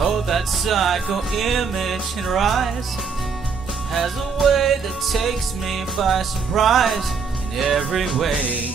Oh, that psycho image in her eyes has a way that takes me by surprise in every way,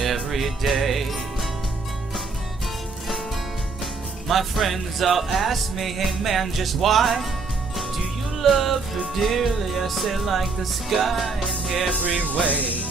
every day. My friends all ask me, hey man, just why do you love her dearly? I say, like the sky in every way,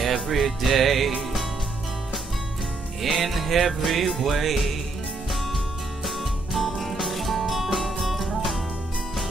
every day, in every way.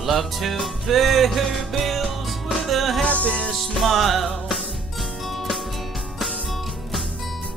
Love to pay her bills with a happy smile.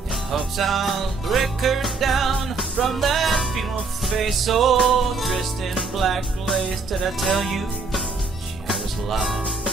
In hopes I'll break her down from that funeral face. Oh, dressed in black lace. Did I tell you she always lies?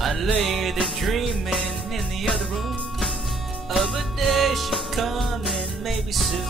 I lay there dreaming in the other room of a day she'd come and maybe soon.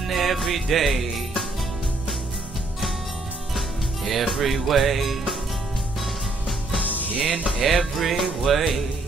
And every day, every way, in every way.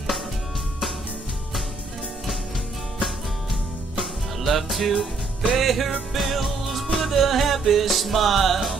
I love to pay her bills with a happy smile.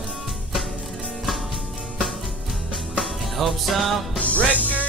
In hopes I'll break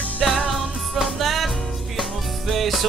face.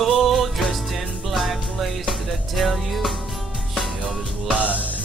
Dressed in black lace, did I tell you? She always lies.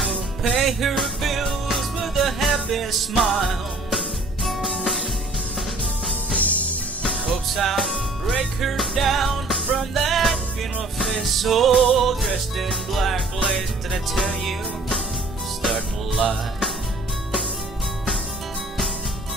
To pay her bills with a happy smile. Hopes I'll break her down from that funeral face. Oh, dressed in black lace, did I tell you? Starting to lie.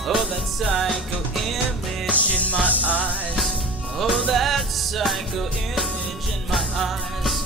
Oh, that psycho image in my eyes. Oh, that psycho image in my eyes.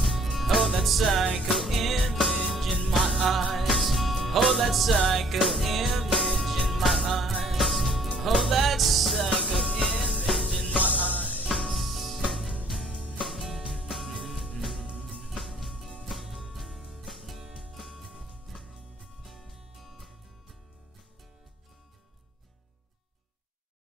Oh, that psycho image in